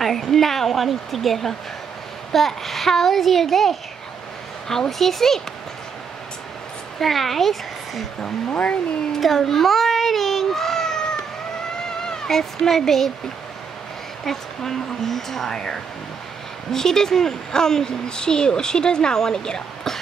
are not wanting to get up. But how was your day? How was your sleep? Guys, Good morning. good morning. That's my baby. That's my mom. I'm tired. She doesn't um she she does not want to get up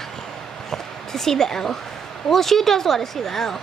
to see the elf. Well she does want to see the elf.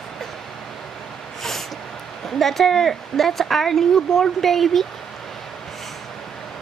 That's our that's our newborn baby.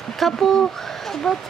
Couple Hmm?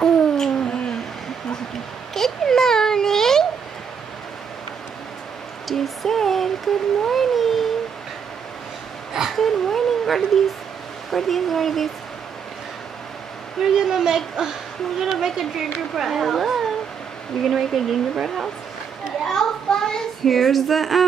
Mm. Good morning. Giselle, good morning. Good morning. What are these? What are these? What are these? We're gonna make uh, we're gonna make a gingerbread house. Hello. You're gonna make a gingerbread house? Elf. Here's the.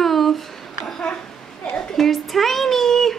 Here's Tiny.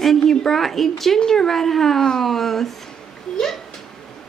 And he brought a gingerbread house. Yep.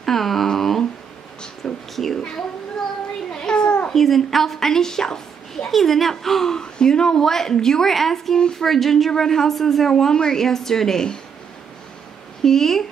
Oh, so cute. That was really nice. He's an elf on a shelf. Yeah. He's an elf. you know what? You were asking for gingerbread houses at Walmart yesterday. He?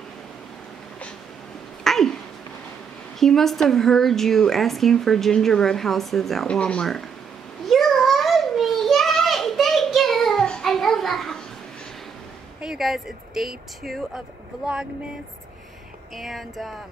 I. He must have heard you asking for gingerbread houses at Walmart. You heard me. Yay! Thank you. I love that. Hey you guys, it's day two of Vlogmas and um,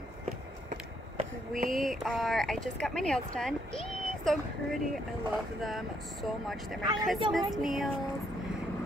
we are, I just got my nails done. Eee, so pretty. I love them so much. They're my Christmas nails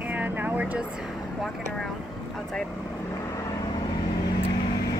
and now we're just walking around outside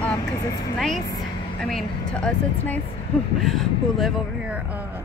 um, cause it's nice. I mean, to us it's nice who live over here. Uh,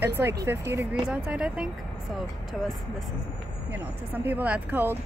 it's like 50 degrees outside, I think. So to us, this is, you know, to some people that's cold.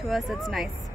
To us, it's nice.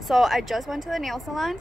So I just went to the nail salon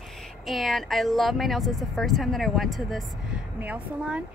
and I love my nails. It's the first time that I went to this nail salon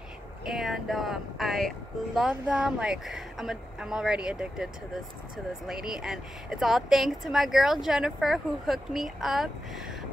and um, I love them. Like I'm, a, I'm already addicted to this to this lady and it's all thanks to my girl Jennifer who hooked me up.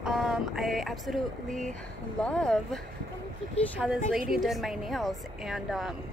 Um, I absolutely love how this lady did my nails and um,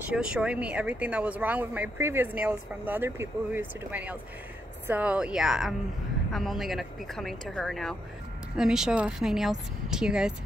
she was showing me everything that was wrong with my previous nails from the other people who used to do my nails. So yeah I'm I'm only gonna be coming to her now. Let me show off my nails to you guys.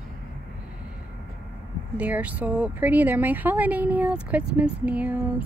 They're so pretty. They're my holiday nails Christmas nails.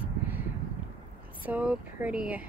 So pretty.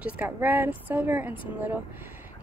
Just got red silver and some little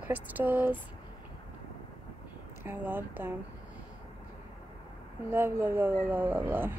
crystals. I love them. Love, love, love, love, love, love.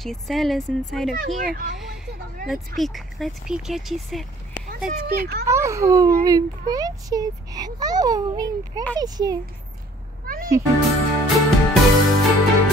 Giselle is inside of here. Let's peek. Let's peek at Giselle. Let's peek. Oh, my precious. Oh, my precious.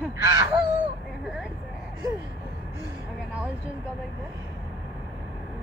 it hurts. Okay, now let's just go like this.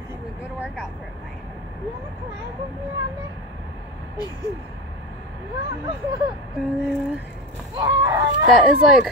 This is a good workout for mine. You wanna climb with me on this? That is like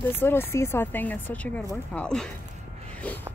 this little seesaw thing is such a good workout.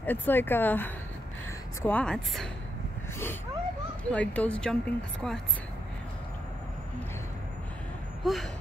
It's like uh squats. Like those jumping squats.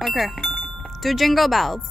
Okay. Do jingle bells.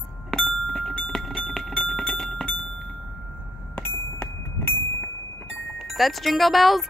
That's jingle bells?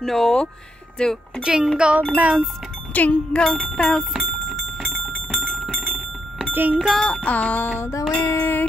No. Do jingle bells, jingle bells. Jingle all the way.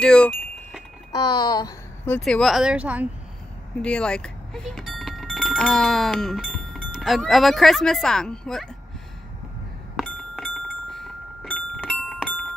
Do, uh, let's see, what other song do you like? Um, a, of a Christmas song. What?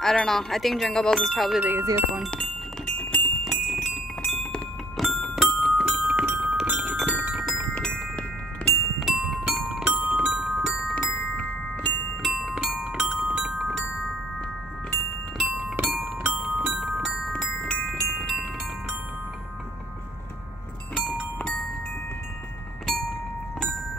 I don't know. I think Jingle Bells is probably the easiest one.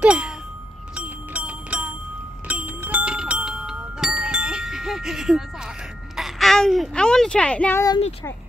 Bells, jingle all the way. That's hard. Um, I want to try it now. Let me try it.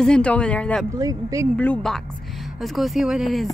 Present over there, that big, big blue box. Let's go see what it is.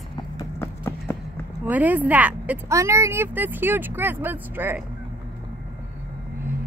What is that? It's underneath this huge Christmas tree.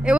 It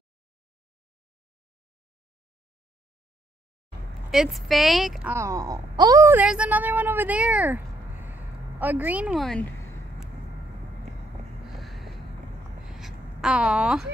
It's fake. Oh. Oh, there's another one over there. A green one. Aw.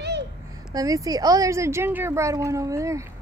Let me see. Oh, there's a gingerbread one over there.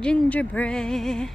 Gingerbread.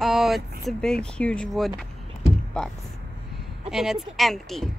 Oh, it's a big, huge wood box. And it's empty.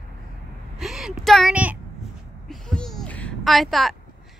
Darn it! I thought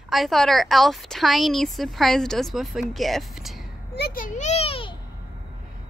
I thought our elf Tiny surprised us with a gift. Look at me.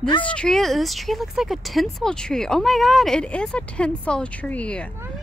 This ah. tree this tree looks like a tinsel tree. Oh my god, it is a tinsel tree. Mommy,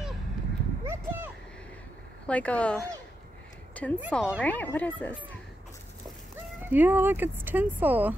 look at Like a tinsel, right? What is this? Yeah, look, it's tinsel.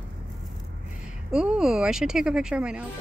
Ooh, I should take a picture of my nails.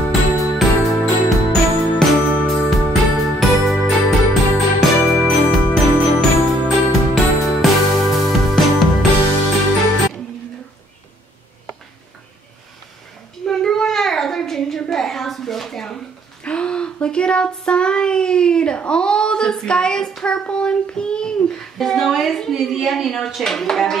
Gingerbread house broke down? Look at outside. Oh, the So sky is purple and pink. Pues no es ni día ni noche, Gaby.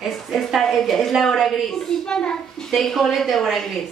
Es, esta, es, es la hora gris. She's my bad. They call it the hora gris.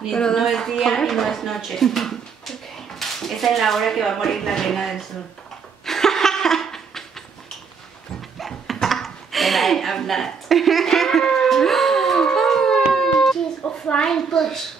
Ni- Pero no es día color. y no es noche. Esa es la hora que va a morir la reina del sur. And I am not. She's a flying bush.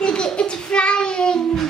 Look, it's flying.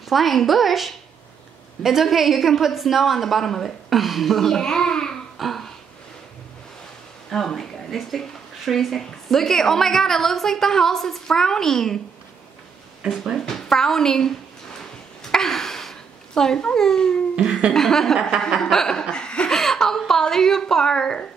Flying bush. It's mm-hmm. okay. You can put snow on the bottom of it. Yeah. Oh my god, este tree is Look at. Oh my God! It looks like the house is frowning. ¿Es what? Frowning. like. I'm falling apart.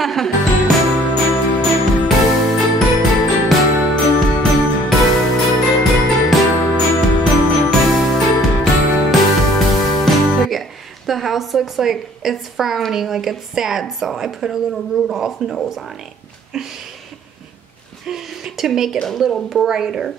The house looks like it's frowning, like it's sad, so I put a little Rudolph nose on it. to make it a little brighter.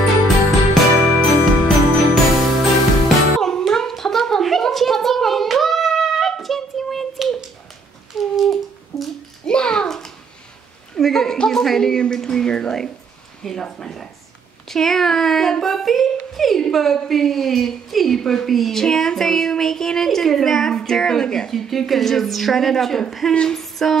Chance, are you making a disaster? Look at he just shredded up a pencil,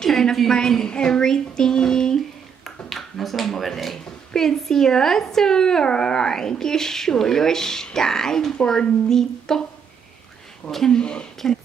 trying to find everything. No se va a mover de ahí. Precioso, ay, qué chulo está, gordito. Can, can.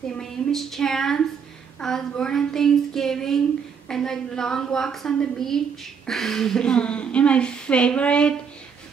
Say, my name is Chance. I was born on Thanksgiving. I like long walks on the beach. and my favorite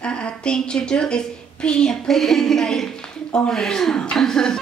uh, thing to do is pee and poop in my owner's house.